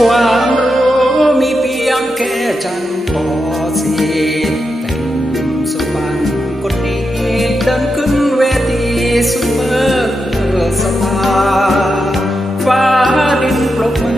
ความรู้มีเพียงแค่ฉันพอสีแต่งสุพรรณคนนี้เดินขึ้นเวทีซุปเปอสตาฟ้าดินปรบมื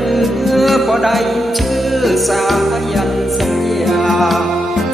อพอได้ยินชื่อสายันสัญญา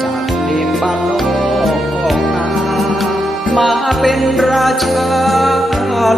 จากเด็กบ้านนอกออกนามาเป็นราชา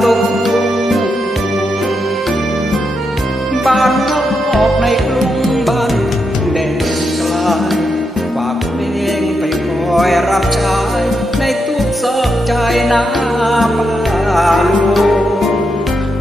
ลง รับใช้ในทุกซอกใจนาป่าลุง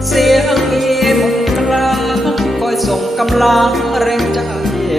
เสียงอีมนต์คลางคอยส่งกำลังเร่งใจ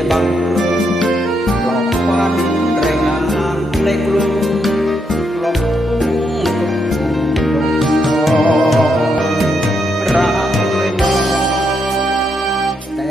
บังปลอบควันแรงงานในกลุง